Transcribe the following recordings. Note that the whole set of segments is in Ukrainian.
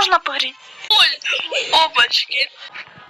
можна погріти? Ой, опачки.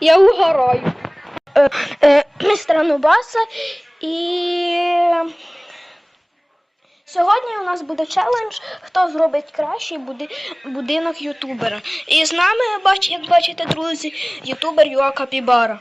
Я угораю. Е, е, містера Нубаса і. Сьогодні у нас буде челендж, хто зробить кращий буди... будинок ютубера. І з нами, бач... як бачите, друзі, ютубер Юа Капібара.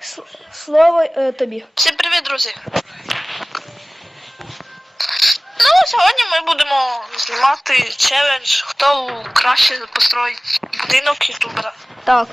С- Слово е, тобі. Всім привіт, друзі. Ну, сьогодні ми будемо знімати челендж, хто краще построїть будинок ютубера. Так.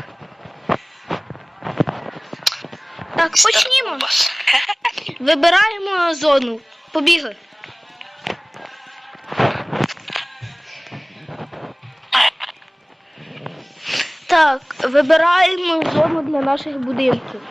Так, почнімо. Бас. Вибираємо зону. Побігли. Так, вибираємо зону для наших будинків.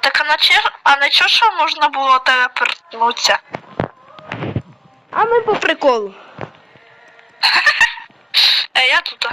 Так а на чер... а на чого що можна було телепортнутися? А ми по приколу. Е, я тут.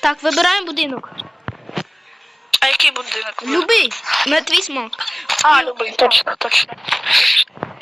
Так, вибираємо будинок. А який будинок? Любий, на твій. А, любий, точно, точно.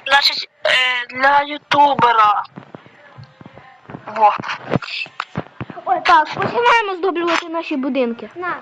Значить, е, для ютубера. Во. Ой, так, починаємо здоблювати наші будинки. На.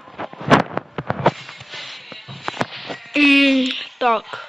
Так.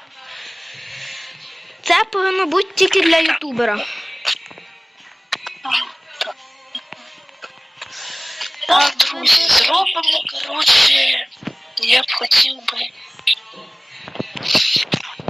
Це повинно бути тільки для ютубера. Так, друзі, зробимо, коротше, я б хотів би.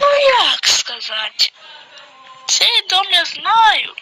Ну як сказати? Цей дом я знаю.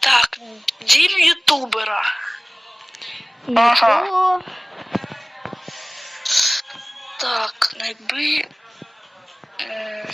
Так, дім ютубера. Ага. Так, найби. Е,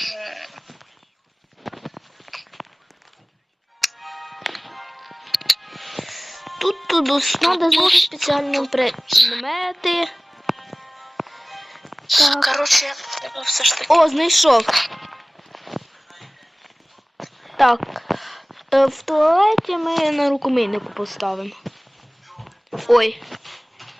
Тут тут треба знайти спеціальні предмети. Так. Коротше, треба все ж таки. О, знайшов. Так. Е, В туалеті ми на рукомийнику поставимо. Ой.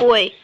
Ой.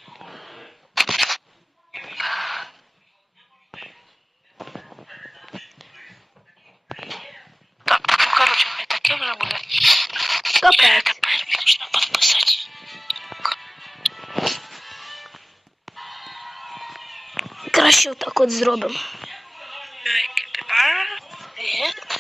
От зробимо.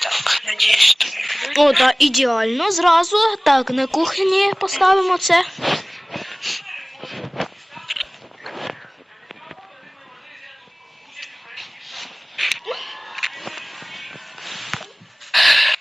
Так, надіюсь, що. О, так, ідеально. Зразу. Так, на кухні поставимо це.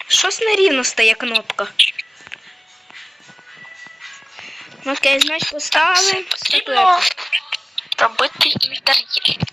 Щось нерівно стає кнопка. Окей, значить Все поставимо. потрібно робити інтер'єр.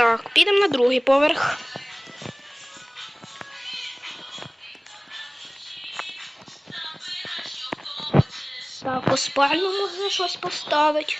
Так, підемо на другий поверх. Так, у спальню можна щось поставити.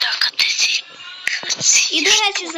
Так, І, до речі,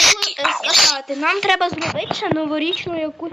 сказати, нам треба зробити ще новорічну якусь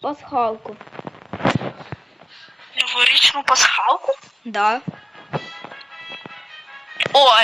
пасхалку. Новорічну пасхалку? Да. О,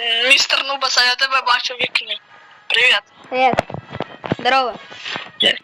е, містер Нубаса, я тебе бачу в вікні. Привіт. Привет. Здорово. Е,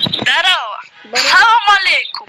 Здорово. Здорово. Салам алейкум,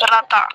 брата.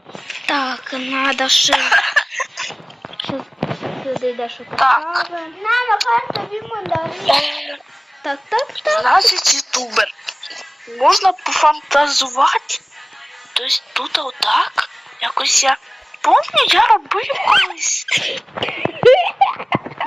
Так, надо ще. ще Сюди дещо Так. поставимо. Мама, хай тобі мандарин. Е, Так, так, так. Значить, ютубер. Можна пофантазувати. Тобто тут отак. Якось я помню, я робив колись.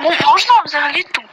Ну, можна взагалі тут.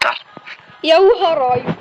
Я угораю.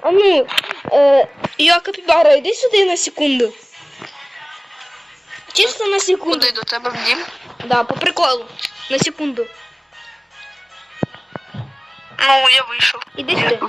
А ну, е, я капібара, йди сюди на секунду. Чисто на секунду. Куди до тебе в дім? Да, по приколу. На секунду. Ну, я вийшов. Іди сюди.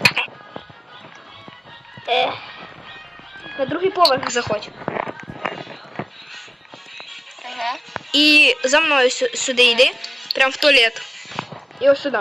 Е, на другий поверх заходь. І за мною сюди йди. Прям в туалет. І ось сюди.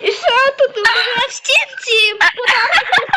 І що тут у мене в стінці?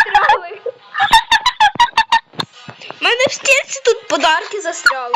застряли. У мене в стінці тут подарки застряли.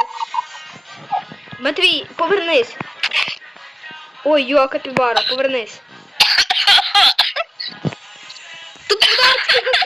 Матвій, повернись. Ой, йо, капібара, повернись.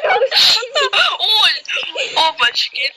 Ой, опачки.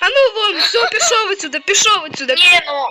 А ну вон, все, пішов отсюда, пішов отсюда. Не, ну...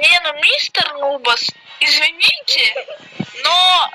Не, ну, мистер Нубас, извините, но...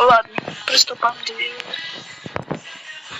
Ладно, приступаємо до війни.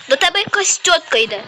До тебе якась тітка йде.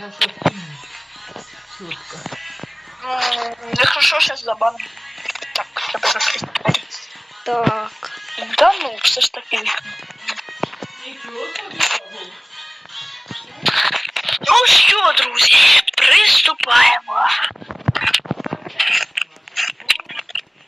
М, Да хорошо, сейчас забаним. Так, треба закрити. Так. Да ну, все ж таки. Ну що, друзі, приступаємо.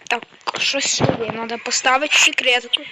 Так, щось сюди. Треба поставити секретку.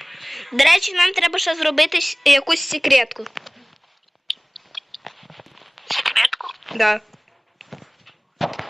До речі, нам треба ще зробити якусь секретку. Секретку. Да.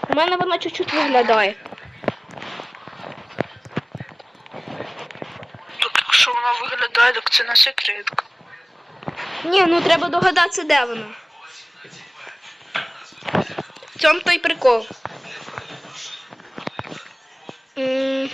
У мене вона чуть-чуть виглядає. Так, якщо вона виглядає, так це не секретка. Ні, ну треба догадатися, де вона. В цьому той прикол. М,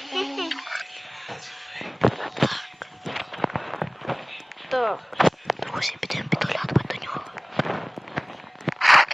Так. Друзі, підемо підглядувати до нього.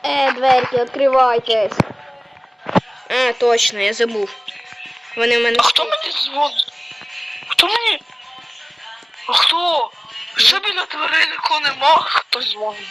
Е, дверки, відкривайтесь. А, точно, я забув. Вони в мене. А хто мені дзвонить? Хто мені? А хто? Що біля дверей нікого нема? Хто дзвонить?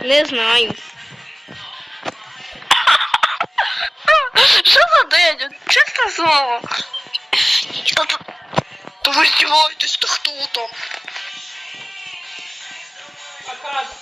Не знаю. Що за день? Чесне слово. Та, ви здіваєтесь, та хто там?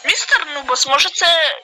Містер Нубас, може це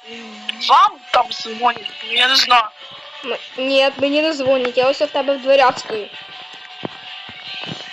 вам там дзвонять? Ну, Я не знаю. М- Ні, мені не дзвонять, я ось в тебе в дверях стою.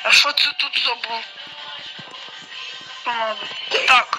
А що це тут забув? По-моєму. Так.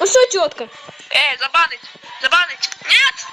Ну що, тітка? Эй, забанить! Забанить! Нет!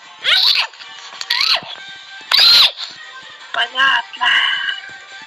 Понятно.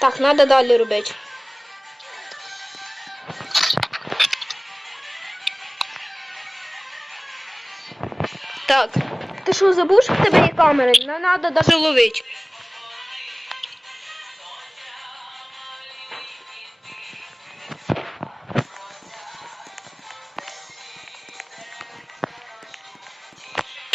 Так, треба далі робити. Так. Ти що, забув, що в тебе є камера? Не треба навіть ловити.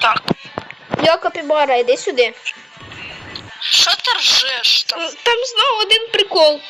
Так, Я капібара, йди сюди. що ти ржеш там? Там знову один прикол.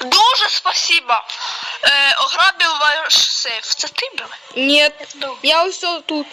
Дуже спасибо. Е, ограбив ваш сейф. Це ти був? Ні, я ось тут.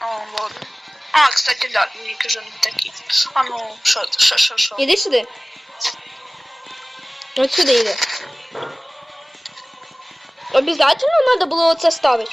О, ладно. А, кстати, да, ник уже не такий. А ну, що, що, що, що? Іди сюди. От сюди йди. Обязательно треба було оце ставити.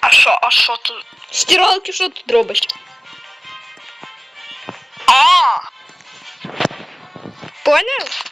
А що, а що тут? Стиралки що тут робиш? А! Поняв?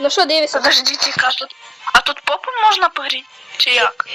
Ну що, дивишся? Подождите, а тут, а тут попу можна погріти? Чи як?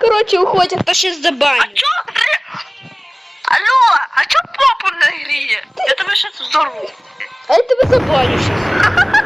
Коротше, уходять, то ще А забаню. чо гри... Алло, а чо попу не гріє? Я тебе щас взорву. А я тебе забаню щас.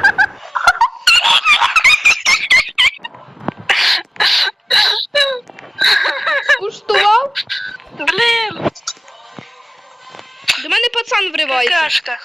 пацан вривається. какашка.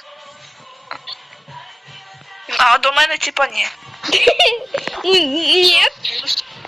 А до мене типа ні. Ну, нет.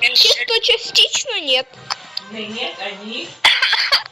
Він ще Чисто частично нет. Не, нет, они.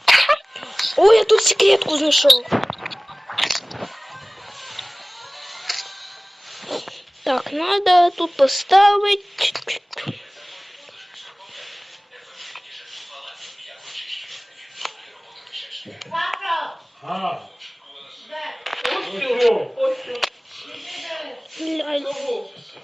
Ой, я тут секретку знайшов. Так, надо тут поставить.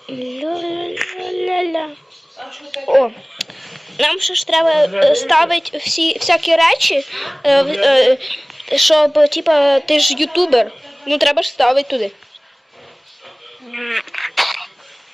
Ля-ля-ля-ля. О, нам ще ж треба е, ставити всі всякі речі, е, е, щоб, типа, ти ж ютубер. Ну треба ж ставити туди.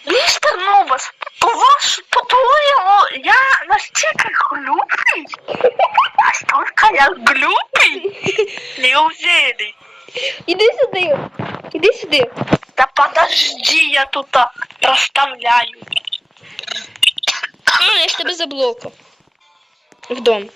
Містер Нобас, по ваш, по-твоєму, я настільки глупий? Настільки я глупий? Не уверен. Іди сюди. Іди сюди. Да подожди, я тут расставляю. А, я ж тебе заблокав. В дом.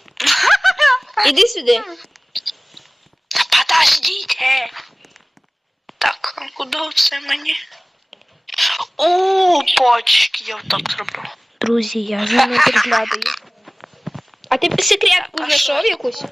Іди сюди. Подождите. Так, а куди це мені? О, пачки, я так зробив. Друзі, я за ним підглядаю. А ти секретку А знайшов якусь?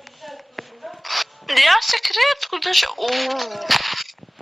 Я секретку даже... О,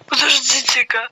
подождите-ка.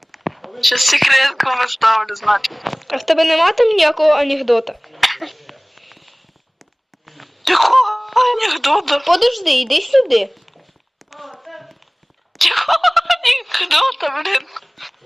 Сейчас секретку поставлю, значит. А в тебе нема там ніякого анекдота? Якого анекдота? Подожди, іди сюди. Якого анекдота, блін?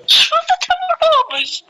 Що ти там робиш?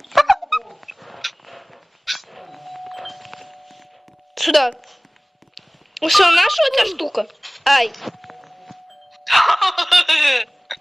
Сюди. Ну що, наша ця штука? Ай,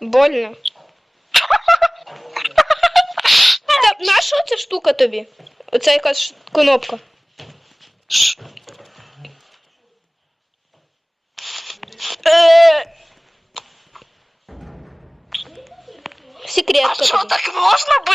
больно. Та наша ця штука тобі? Оця якась кнопка. Е... Секретка А що тобі. так можна би?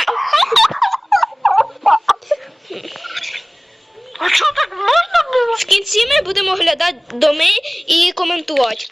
А що так можна було? В кінці ми будемо глядати доми і коментувати.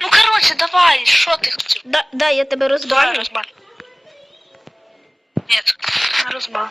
Ну короче, давай, що ти хотів? Да, да, я тебе Давай розбавлю. розбав. Нет, не розбав.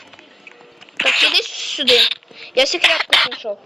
Так, іди сюди. Я секретку знайшов.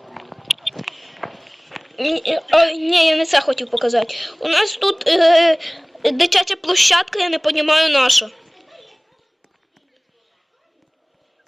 Ні, о, ні, я не це хотів показати. У нас тут е, дитяча площадка, я не розумію наша.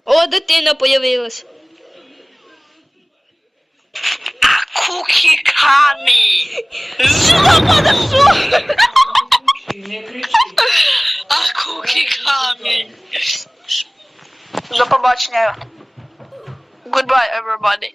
О, дитина появилась. А куки камі. Не кричи. А куки камі. До побачення. Goodbye, everybody.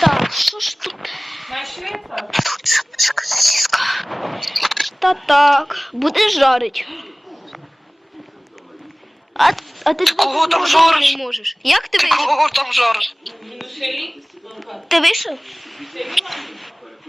Так, що ж тут? Нашли? Тут сиска, сиска. Та так, будеш жарить. А, а ти кого там не можеш. Як ти Ти вийшов? кого там жариш? Ти вийшов?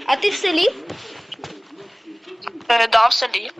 А ти в селі? Е, Да, в селі.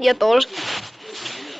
Я теж.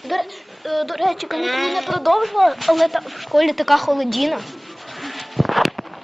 До, ре- е, до речі, канікули не продовжила, але та, в школі така холодіна.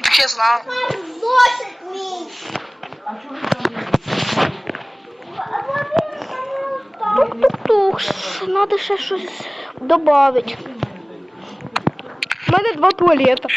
Так я знаю. Тух, треба ще щось додати. У мене два туалета.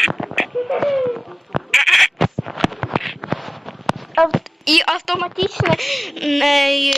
Ав- І автоматично е,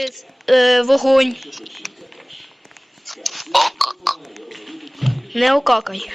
е, вогонь. Не окакай.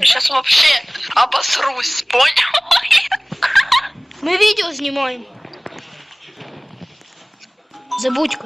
Сейчас вообще обосрусь, понял? Ми відео знімаємо. Забудько.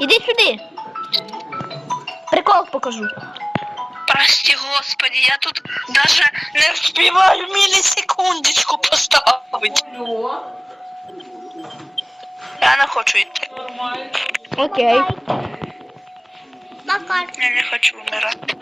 Іди сюди. Прикол покажу. Прости, господи, я тут даже не успеваю миллисекундочку поставить. Я не хочу йти. Нормально. Окей. Я не хочу умирати.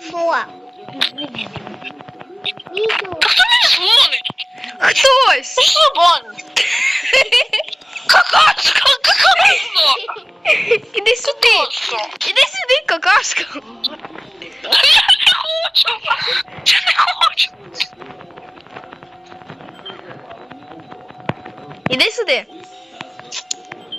Що? Та хто мені дзвонить? Хтось. Вон. Какашка, какашка. Іди сюди. Іди сюди, какашка. Я не хочу. Я не хочу. Іди сюди.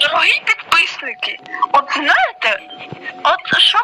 Дорогі підписники, от знаєте, от що,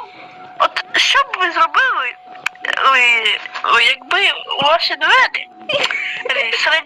от що б ви зробили, е, якби ваші двері е, серед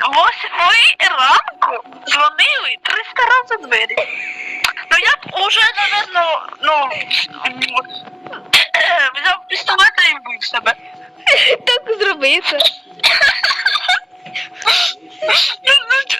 восьми ранку дзвонили 300 разів у двері. Ну я б уже, напевно, ну, взяв пістолета і вбив себе. Так зроби це. Ну, ну,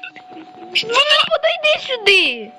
Ну, подойди сюди.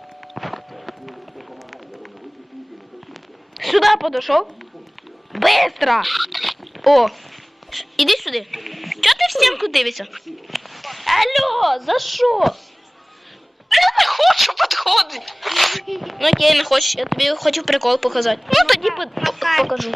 Сюди подошов. Быстро. О, іди сюди. Чого ти в стінку дивишся? Алло, за що? Я не хочу підходити. Ну окей, не хочеш, я тобі хочу прикол показати. Ну тоді по- по- покажу.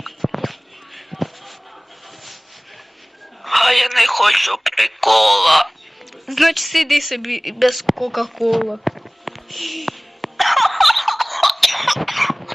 А я не хочу прикола. Значить, сиди собі без Кока-Кола.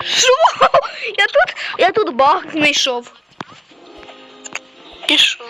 Що? Я тут, я тут баг знайшов. І що?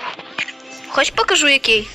Хоч покажу який.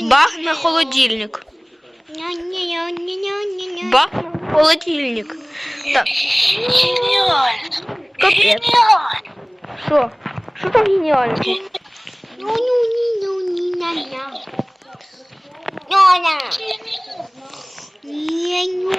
Баг на холодильник. На холодильник. Так, Геніально. капець. Геніально. Що? Що там геніально?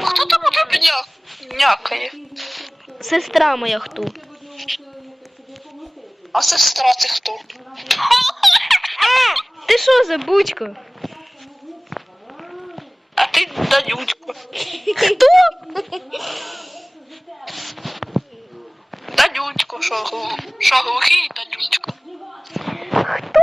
Хто там у тебе ня... някає? Сестра моя хто? А сестра це хто? Ти що за будько? А ти Данючка. Хто? Данючка, що, глу- глухий Данючка. Хто?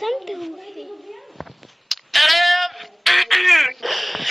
Сам ти Е,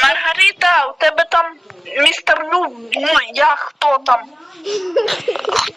Маргарита, у тебе там містер Ну, ну я хто там?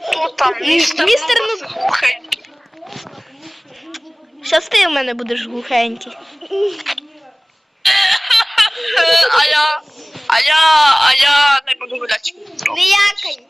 Хто там? Містер, Містер Ну глухий. Щас ти в мене будеш глухенький. А я, а я, а я не буду гуляти. Виякай.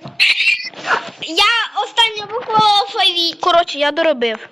Я остання буква алфавіт. Коротше, я доробив.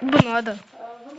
Бо надо.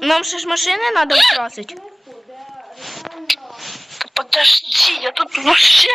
Нам ще ж машини треба украсити. Подожди, я тут вообще.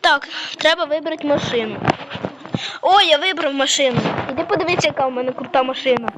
Так, треба вибрати машину. О, я вибрав машину. Іди подивися, яка у мене крута машина.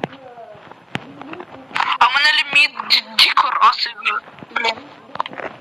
А в мене ліміт ді- дікораси вже. Блін.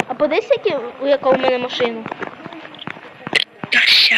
А подивись, які, яка у мене машина. Ща.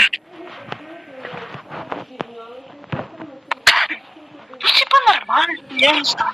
Ну, типа нормально, я не знаю.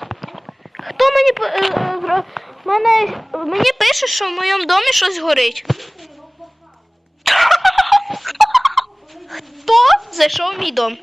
Хто мені е, е, мене, мені пише, що в моєму домі щось горить. Хто зайшов в мій дом?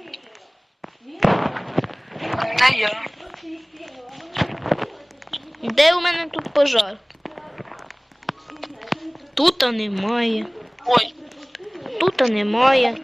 Не я. Де у мене тут пожар? Тута немає. Ой, Тута немає.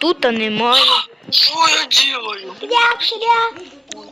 Тута немає. що я делаю?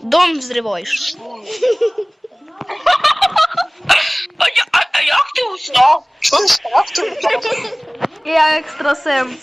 Дом взриваєш. А, я, а, а як ти узнав? Що? Як ти узнав? Я екстрасенс.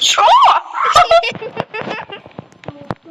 Що?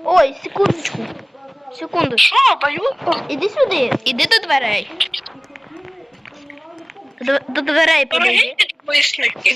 Ой, секундочку. Секунду. Що, бою? Іди сюди, іди до дверей. До, до дверей Дорогі подойди. підписники,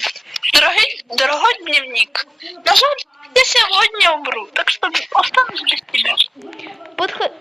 дорогий, дорогой дневник. На жаль, я сьогодні умру, так що останусь без тебя. Подход...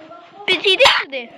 Підійди сюди.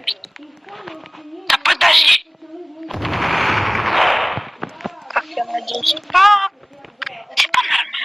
Да подожди. Как я надеюсь. А, типа нормально.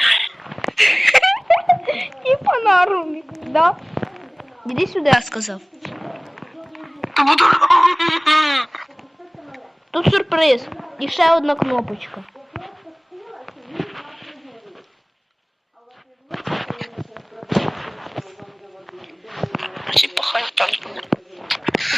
По нарумі. Да? Іди сюди, я сказав. Та буду. Тут сюрприз. І ще одна кнопочка.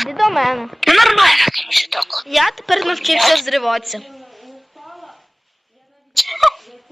Іди до мене. Ну нормально, короче, так. Я тепер навчився взриватися.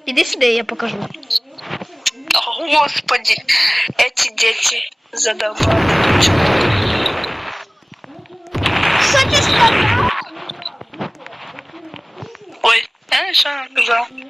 Іди сюди, я покажу. Господи, эти дети задолбали. Що ти Ой,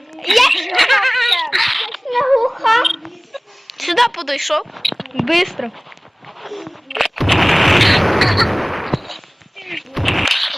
я глуха. Сюди подійшов. Бистро.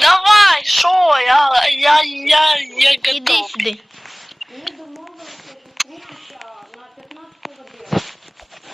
Давай, що? Я, я, я, я Іди готов. сюди.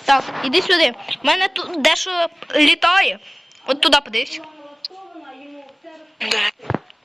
Так, іди сюди. У мене тут дещо літає. От туди подивись. Де?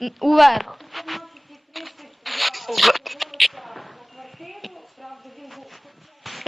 М, Уверх.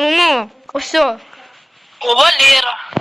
Ну, все. О, Валера.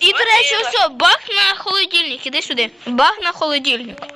І, до речі, все, бах на холодильник. Іди сюди. Бах на холодильник.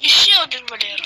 І ще один Валера.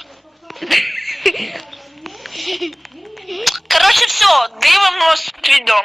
Коротше, все, дивимось твій дом.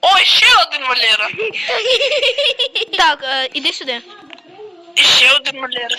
Ой, ще один Валера. Так, е, іди сюди. І ще один Валера.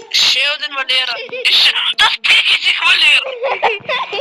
Ще один Валера. І ще... Та скільки цих Валер?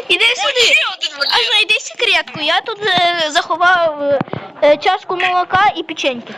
Іди сюди. ще один А Валера. знайди секретку. Я тут е, заховав е, е, чашку молока і печеньки.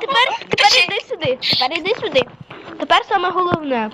Тепер, тепер іди сюди. Тепер іди сюди. Тепер саме головне.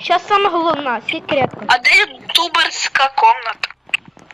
Зараз саме головна, секретка. А де ютуберська комната?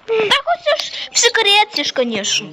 Так ось ж в секретці ж, звісно.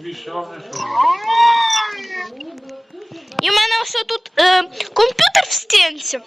І в мене ось тут е, комп'ютер в стінці.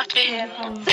Офігенно.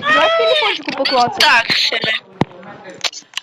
Давай телефончику поклацати. Так себе.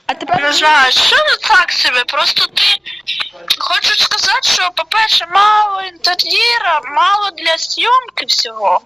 А тепер Не знаю, що не так себе, просто ти хочу сказати, що, по-перше, мало інтер'єра, мало для зйомки всього.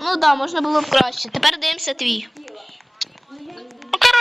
Ну да, можна було б краще. Тепер дивимося твій.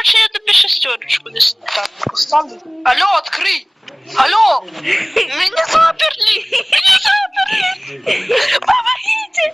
Коротше, я тобі шестерочку десь так поставлю. Алло, открий! Алло! Меня заперли! Меня заперли! Помогите!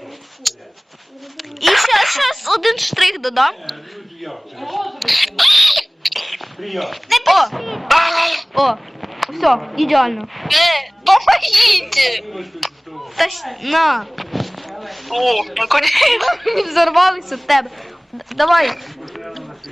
І ще, ще один штрих додам. О, А, о, все, ідеально. Э, помогите! Та щ- на. О, наконец! Взорвалися в тебе. Д- Давай.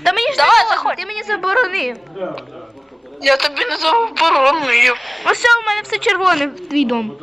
Та мені ж Давай, не можна, заходь. ти мені заборонив. Я тобі не забороную. Ось все, у мене все червоне в твій дом.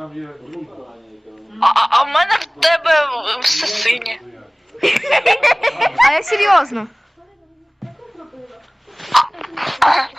А, а, а в мене в тебе все синє. А я серйозно.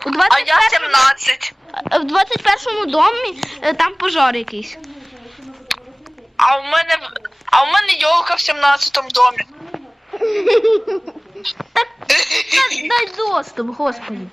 У А я 17. в 21 домі е, там пожар якийсь. А в мене а в мене йолка в 17 домі. Дай, дай доступ, господи.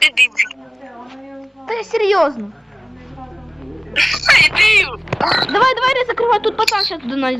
Іди вже. Та я серйозно. Іди. Давай, давай, не закривай, тут пацан зараз до нас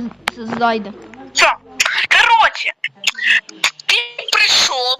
зайде. Все. Короче, ты пришел,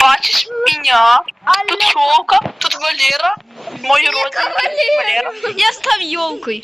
бачишь меня, тут Шелка, тут Валера, мой родственник Валера. Я став йолкою.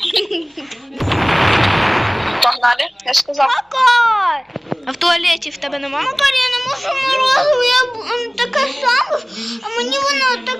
Погнали, я сказал. Макар! А в туалеті в тебе нема? Макар, я не можу морозу, я така сама, а мені воно так.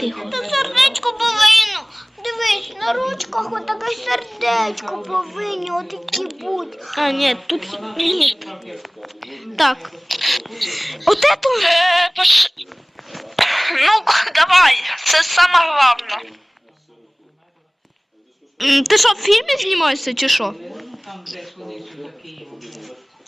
Тихо. Так сердечко повинно. Дивись, на ручках отаке сердечко повинні отакі бути. А, ні, тут ні. Так. От это... Э, пош... Ну, давай, це саме головне. М, Ти що, в фільмі знімаєшся чи що?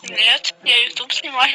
Нет, я ютуб снимаю.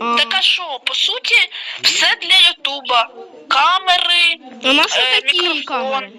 А, Так а що, по суті, все для ютуба. Камери, а на що е, такі мікрофон. камери?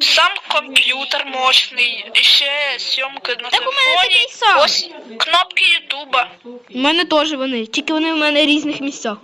Сам комп'ютер мощний, і ще зйомки на Так у мене телефоні. такий самий. Ось кнопки Ютуба. У мене теж вони, тільки вони в мене в різних місцях.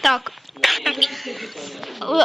Так.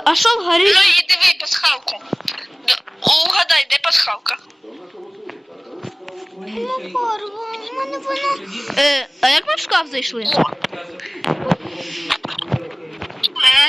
А що вгорі? Ну і диви пасхалку. Угадай, де пасхалка? Е, а як ми в шкаф зайшли?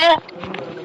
Ну,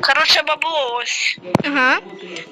коротше, бабло ось. Ага.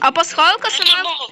А пасхалка Це сама. було.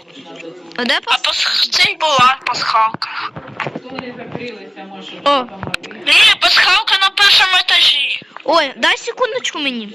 А де А пас... пасх... це й була пасхалка. О. Ні, пасхалка на першому етажі. Ой, дай секундочку мені.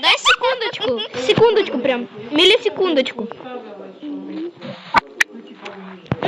Дай секундочку. Секундочку прям. Мілісекундочку.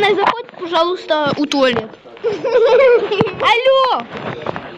Не заходь, пожалуйста, у туалет. Алло!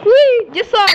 Уй, десант!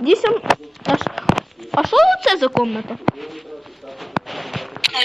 Десант. А, ш- а що це за комната?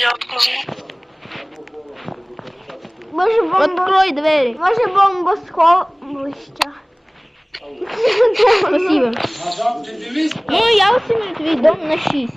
Я открою. Може Открой двері. Може бомбосховище. Спасибо. Ну, я оцінюю твій дом на 6.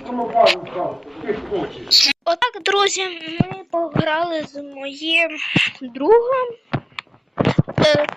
Отак, друзі, ми пограли з моїм другом. Е,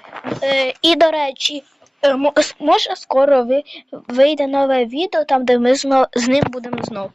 е, і, до речі, е, може скоро ви, вийде нове відео, там, де ми з ним будемо знов.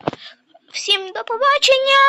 Всім до побачення!